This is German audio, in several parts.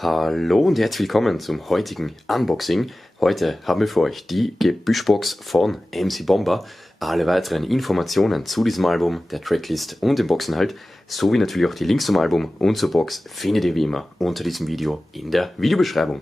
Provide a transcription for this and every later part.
Hallo und herzlich willkommen zum heutigen Unboxing. Heute haben wir für euch die Gebüschbox von MC Bomber. Alle weiteren Informationen zu diesem Album, der Tracklist und dem Boxinhalt, sowie natürlich auch die Links zum Album und zur Box findet ihr wie immer unter diesem Video in der Videobeschreibung.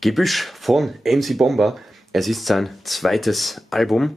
Gebüsch von MC Bomber. Es ist sein zweites Album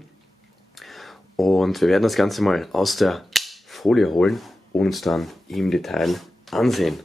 und wir werden das Ganze mal aus der Folie holen und uns dann im Detail ansehen.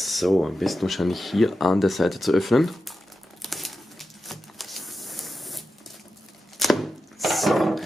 So, am besten wahrscheinlich hier an der Seite zu öffnen. So,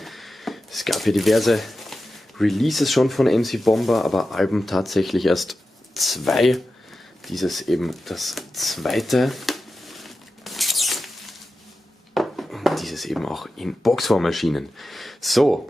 es gab hier diverse Releases schon von MC Bomber, aber Alben tatsächlich erst zwei. Dieses eben das zweite. Und dieses eben auch in Boxform erschienen. So,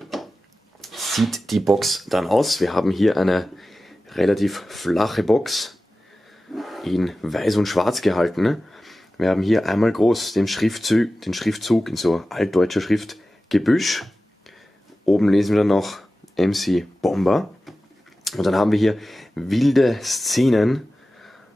sieht die Box dann aus. Wir haben hier eine relativ flache Box in weiß und schwarz gehalten. Ne? Wir haben hier einmal groß den Schriftzug, den Schriftzug in so altdeutscher Schrift Gebüsch. Oben lesen wir dann noch MC Bomber. Und dann haben wir hier wilde Szenen.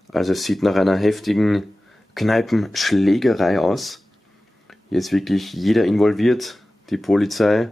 Also es sieht nach einer heftigen Kneipenschlägerei aus. Hier ist wirklich jeder involviert. Die Polizei,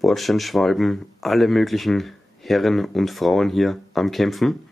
Bordsteinschwalben, alle möglichen Herren und Frauen hier am Kämpfen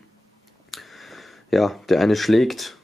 ja, der eine schlägt,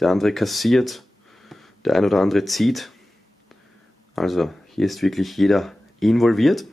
der andere kassiert, der eine oder andere zieht. Also hier ist wirklich jeder involviert.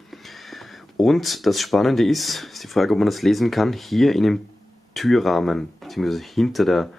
Und das Spannende ist, ist die Frage, ob man das lesen kann, hier in dem Türrahmen, beziehungsweise hinter der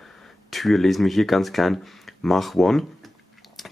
Tür lesen wir hier ganz klein Mach One,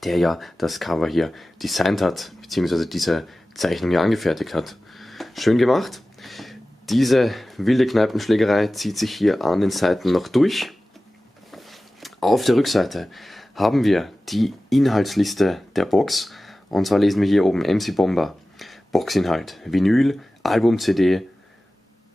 der ja das Cover hier designt hat, beziehungsweise diese Zeichnung hier angefertigt hat. Schön gemacht. Diese wilde Kneipenschlägerei zieht sich hier an den Seiten noch durch. Auf der Rückseite haben wir die Inhaltsliste der Box. Und zwar lesen wir hier oben MC Bomber, Boxinhalt, Vinyl, Album-CD,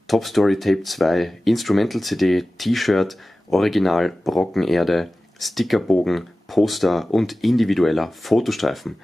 Top Story Tape 2, Instrumental CD, T-Shirt, Original Brockenerde, Stickerbogen, Poster und individueller Fotostreifen.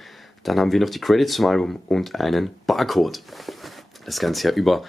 Dann haben wir noch die Credits zum Album und einen Barcode. Das Ganze ja über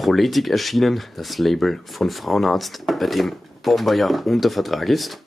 Proletik erschienen, das Label von Frauenarzt, bei dem Bomber ja unter Vertrag ist.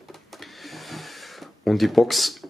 Und die Box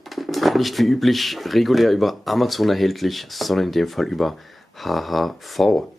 nicht wie üblich regulär über Amazon erhältlich, sondern in dem Fall über HHV.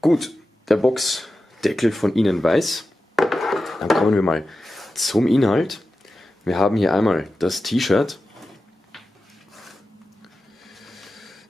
Gut, der Boxdeckel von Ihnen weiß. Dann kommen wir mal zum Inhalt. Wir haben hier einmal das T-Shirt,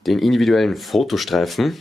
den individuellen Fotostreifen,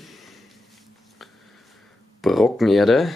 Brockenerde,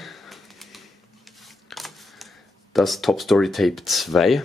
das Top Story Tape 2,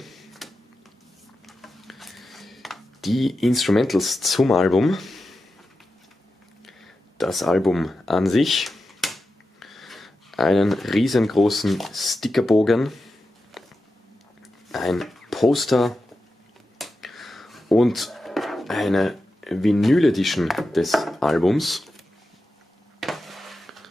die Instrumentals zum Album, das Album an sich, einen riesengroßen Stickerbogen, ein Poster. Und eine Vinyl Edition des Albums.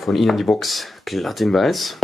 Von Ihnen die Box glatt in weiß.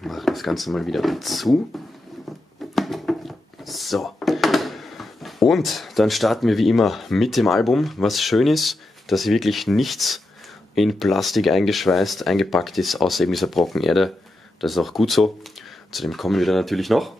Ich mache das Ganze mal wieder zu. So. Und dann starten wir wie immer mit dem Album. Was schön ist, dass hier wirklich nichts in Plastik eingeschweißt, eingepackt ist, außer eben dieser Brocken Erde. Das ist auch gut so. Zu dem kommen wir dann natürlich noch.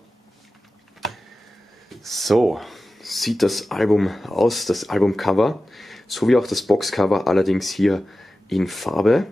So sieht das Album aus, das Albumcover, sowie auch das Boxcover, allerdings hier in Farbe.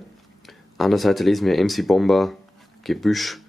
An der Seite lesen wir MC Bomber, Gebüsch,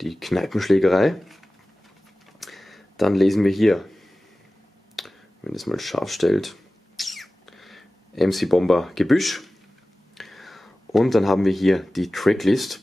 die Kneipenschlägerei. Dann lesen wir hier, wenn es mal scharf stellt, MC Bomber, Gebüsch. Und dann haben wir hier die Tracklist.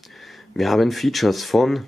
Wir haben Features von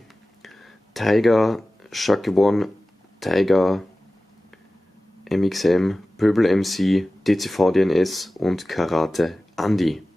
Tiger, Shake One, Tiger, MXM, Pöbel MC, DCV DNS und Karate Andy.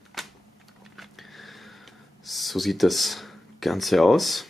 So sieht das Ganze aus.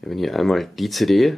Wir haben hier einmal die CD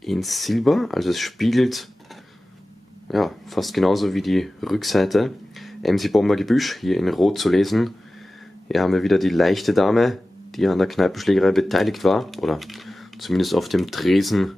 in Silber, also es spiegelt ja, fast genauso wie die Rückseite. MC Bomber Gebüsch, hier in Rot zu lesen. Hier haben wir wieder die leichte Dame, die an der Kneipenschlägerei beteiligt war, oder zumindest auf dem Tresen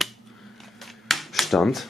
stand.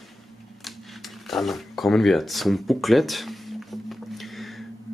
Dann kommen wir zum Booklet.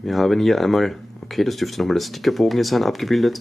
Wir haben hier einmal Okay, das dürfte nochmal der Stickerbogen hier sein, abgebildet.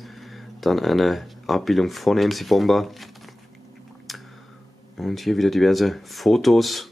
Dann eine Abbildung von MC Bomber. Und hier wieder diverse Fotos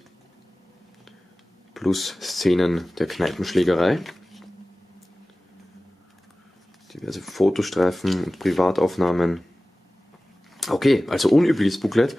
plus Szenen der Kneipenschlägerei. Diverse Fotostreifen und Privataufnahmen. Okay, also unübliches Booklet.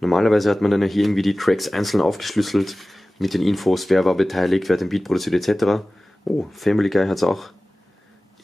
Normalerweise hat man dann hier irgendwie die Tracks einzeln aufgeschlüsselt mit den Infos, wer war beteiligt, wer hat den Beat produziert etc. Oh, Family Guy hat es auch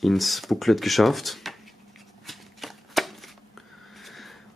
ins Booklet geschafft.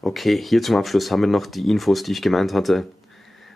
Okay, hier zum Abschluss haben wir noch die Infos, die ich gemeint hatte.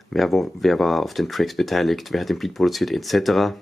Wer, wo, wer war auf den Tracks beteiligt, wer hat den Beat produziert, etc.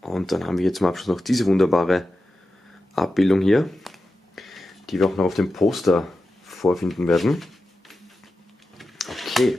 Und dann haben wir hier zum Abschluss noch diese wunderbare Abbildung hier, die wir auch noch auf dem Poster vorfinden werden. Okay.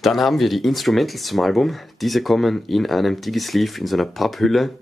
Dann haben wir die Instrumentals zum Album. Diese kommen in einem Digisleeve in so einer Papphülle.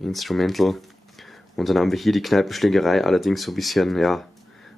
Instrumental und dann haben wir hier die Kneipenschlägerei, allerdings so ein bisschen, ja,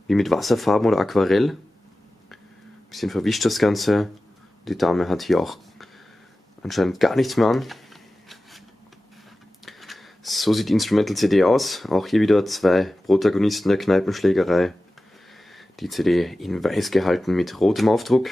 wie mit Wasserfarben oder Aquarell. Ein bisschen verwischt das Ganze. Die Dame hat hier auch anscheinend gar nichts mehr an. So sieht die Instrumental CD aus. Auch hier wieder zwei Protagonisten der Kneipenschlägerei. Die CD in weiß gehalten mit rotem Aufdruck.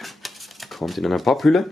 Kommt in einer Papphülle.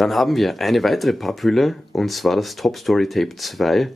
Dann haben wir eine weitere Papphülle und zwar das Top Story Tape 2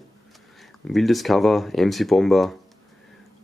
Wildes Cover, MC Bomber,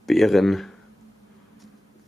Bären,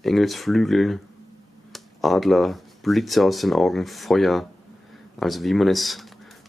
Engelsflügel, Adler, Blitze aus den Augen, Feuer. Also wie man es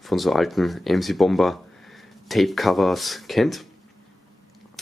von so alten MC Bomber Tape Covers kennt.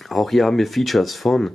Auch hier haben wir Features von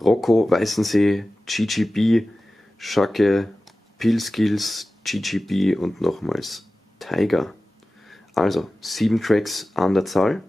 Rocco, Weißensee, GGB, Schacke, Pillskills, GGB und nochmals Tiger. Also sieben Tracks an der Zahl.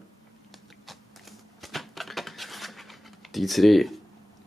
Die CD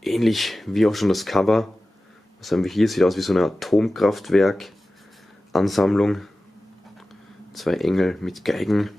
ähnlich wie auch schon das Cover. Was haben wir hier? Sieht aus wie so eine Atomkraftwerk-Ansammlung. Zwei Engel mit Geigen.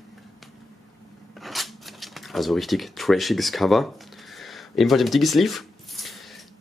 Also richtig trashiges Cover. Ebenfalls im Digisleeve.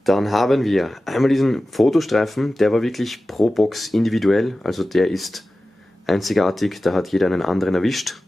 Dann haben wir einmal diesen Fotostreifen, der war wirklich pro Box individuell, also der ist einzigartig, da hat jeder einen anderen erwischt.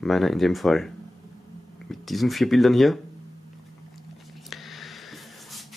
Meiner in dem Fall mit diesen vier Bildern hier.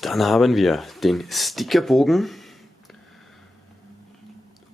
Dann haben wir den Stickerbogen.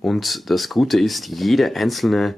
Und das Gute ist, jede einzelne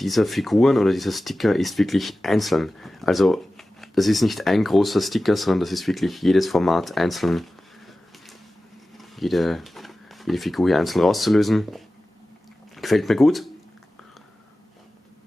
dieser Figuren oder dieser Sticker ist wirklich einzeln. Also das ist nicht ein großer Sticker, sondern das ist wirklich jedes Format einzeln, jede, jede Figur hier einzeln rauszulösen. Gefällt mir gut.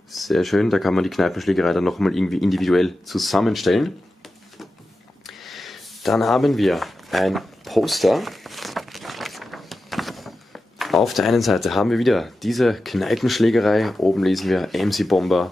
Sehr schön, da kann man die Kneipenschlägerei dann nochmal irgendwie individuell zusammenstellen. Dann haben wir ein Poster. Auf der einen Seite haben wir wieder diese Kneipenschlägerei. Oben lesen wir MC Bomber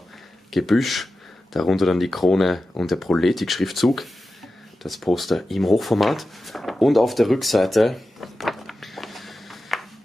Gebüsch. Darunter dann die Krone und der Proletik-Schriftzug. Das Poster im Hochformat. Und auf der Rückseite,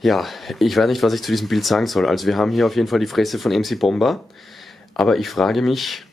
ja, ich weiß nicht, was ich zu diesem Bild sagen soll. Also wir haben hier auf jeden Fall die Fresse von MC Bomber. Aber ich frage mich,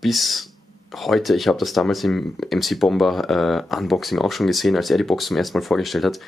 bis heute, ich habe das damals im MC Bomber äh, Unboxing auch schon gesehen, als er die Box zum ersten Mal vorgestellt hat.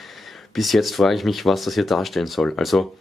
Bis jetzt frage ich mich, was das hier darstellen soll. Also,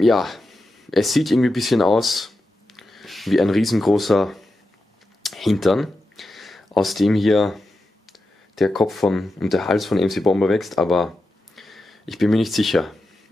ja, es sieht irgendwie ein bisschen aus wie ein riesengroßer Hintern, aus dem hier der Kopf von und der Hals von MC Bomber wächst, aber ich bin mir nicht sicher.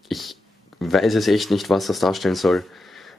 Ich weiß es echt nicht, was das darstellen soll.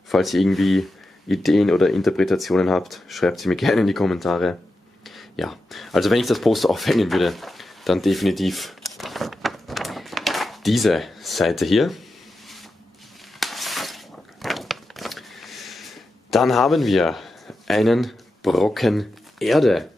Falls ihr irgendwie Ideen oder Interpretationen habt, schreibt sie mir gerne in die Kommentare. Ja, also wenn ich das Poster aufhängen würde, dann definitiv diese Seite hier. Dann haben wir einen Brocken Erde.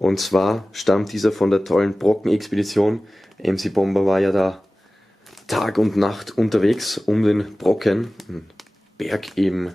Und zwar stammt dieser von der tollen Brocken-Expedition. MC Bomber war ja da Tag und Nacht unterwegs, um den Brocken, einen Berg im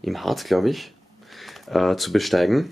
im Harz, glaube ich, äh, zu besteigen,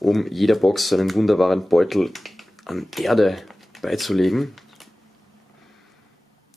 um jeder Box einen wunderbaren Beutel an Erde beizulegen.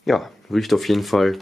Ja, riecht auf jeden Fall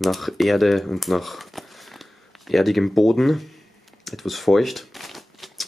nach Erde und nach erdigem Boden, etwas feucht.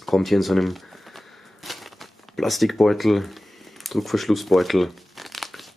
Kommt hier in so einem Plastikbeutel, Druckverschlussbeutel,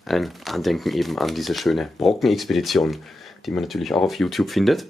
ein Andenken eben an diese schöne Brockenexpedition, die man natürlich auch auf YouTube findet.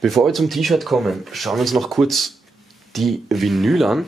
Bevor wir zum T-Shirt kommen, schauen wir uns noch kurz die Vinyl an.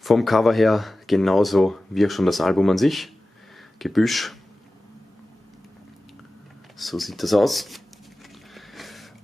Vom Cover her genauso wie auch schon das Album an sich. Gebüsch. So sieht das aus.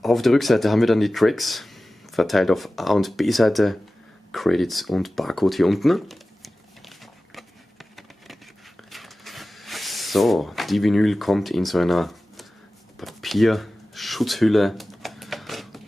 Auf der Rückseite haben wir dann die Tracks, verteilt auf A- und B-Seite, Credits und Barcode hier unten. So, die Vinyl kommt in so einer Papierschutzhülle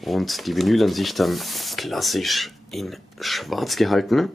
und die Vinyl an sich dann klassisch in schwarz gehalten.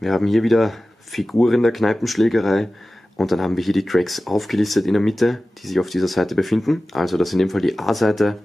Wir haben hier wieder Figuren der Kneipenschlägerei und dann haben wir hier die Tracks aufgelistet in der Mitte, die sich auf dieser Seite befinden. Also das ist in dem Fall die A-Seite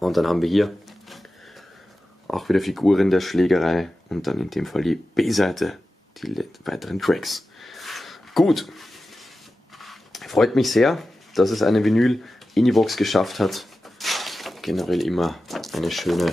und dann haben wir hier auch wieder Figuren der Schlägerei und dann in dem Fall die B-Seite, die weiteren Tracks. Gut, freut mich sehr, dass es eine Vinyl in die Box geschafft hat. Generell immer eine schöne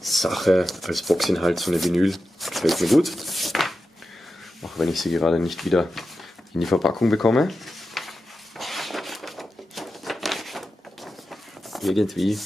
Sache als Boxinhalt, so eine Vinyl. Gefällt mir gut. Auch wenn ich sie gerade nicht wieder in die Verpackung bekomme. Irgendwie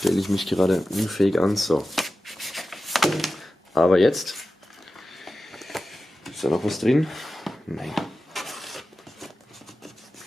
stelle ich mich gerade unfähig an. So. Aber jetzt. Ist da noch was drin? Nein.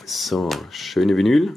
So, schöne Vinyl.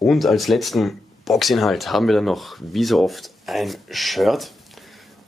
Und als letzten Boxinhalt haben wir dann noch, wie so oft, ein Shirt.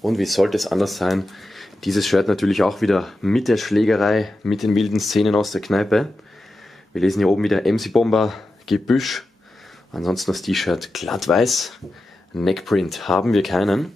Und wie sollte es anders sein? Dieses Shirt natürlich auch wieder mit der Schlägerei, mit den wilden Szenen aus der Kneipe. Wir lesen hier oben wieder MC Bomber, Gebüsch. Ansonsten das T-Shirt glatt weiß. Neckprint haben wir keinen.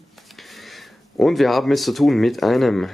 Und wir haben es zu tun mit einem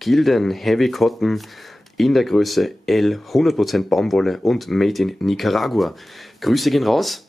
Gilden Heavy Cotton in der Größe L, 100% Baumwolle und Made in Nicaragua. Grüße gehen raus.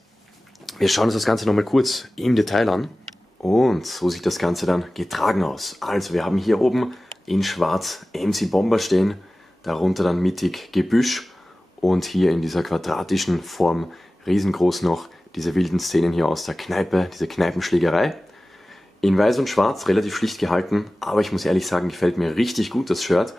Wir schauen uns das Ganze nochmal kurz im Detail an. Und so sieht das Ganze dann getragen aus. Also wir haben hier oben in schwarz MC Bomber stehen, darunter dann mittig Gebüsch und hier in dieser quadratischen Form riesengroß noch diese wilden Szenen hier aus der Kneipe, diese Kneipenschlägerei. In weiß und schwarz, relativ schlicht gehalten, aber ich muss ehrlich sagen, gefällt mir richtig gut das Shirt,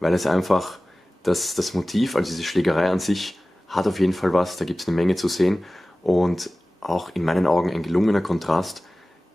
weil es einfach das, das Motiv, also diese Schlägerei an sich, hat auf jeden Fall was, da gibt es eine Menge zu sehen und auch in meinen Augen ein gelungener Kontrast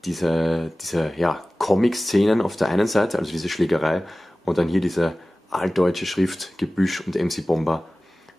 diese, diese ja, Comic-Szenen auf der einen Seite, also diese Schlägerei, und dann hier diese altdeutsche Schrift Gebüsch und MC Bomber,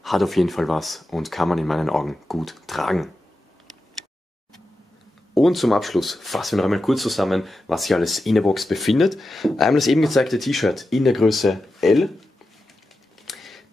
hat auf jeden Fall was und kann man in meinen Augen gut tragen. Und zum Abschluss fassen wir noch einmal kurz zusammen, was sich alles in der Box befindet. Einmal das eben gezeigte T-Shirt in der Größe L,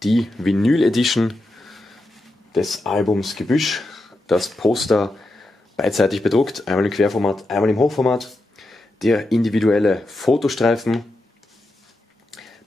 die Vinyl Edition des Albums Gebüsch, das Poster beidseitig bedruckt, einmal im Querformat, einmal im Hochformat, der individuelle Fotostreifen,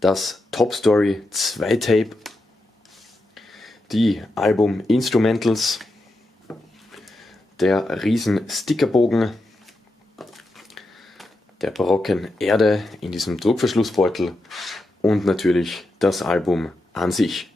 das Top Story 2 Tape, die Album Instrumentals, der riesen Stickerbogen, der barocken Erde in diesem Druckverschlussbeutel. Und natürlich das Album an sich.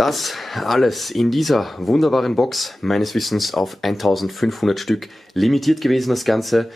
Das alles in dieser wunderbaren Box, meines Wissens auf 1500 Stück limitiert gewesen das Ganze.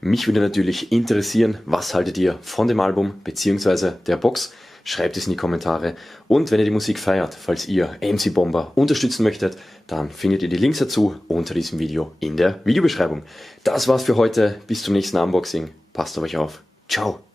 Mich würde natürlich interessieren, was haltet ihr von dem Album bzw. der Box? Schreibt es in die Kommentare. Und wenn ihr die Musik feiert, falls ihr MC Bomber unterstützen möchtet, dann findet ihr die Links dazu unter diesem Video in der Videobeschreibung. Das war's für heute. Bis zum nächsten Unboxing. Passt auf euch auf. Ciao.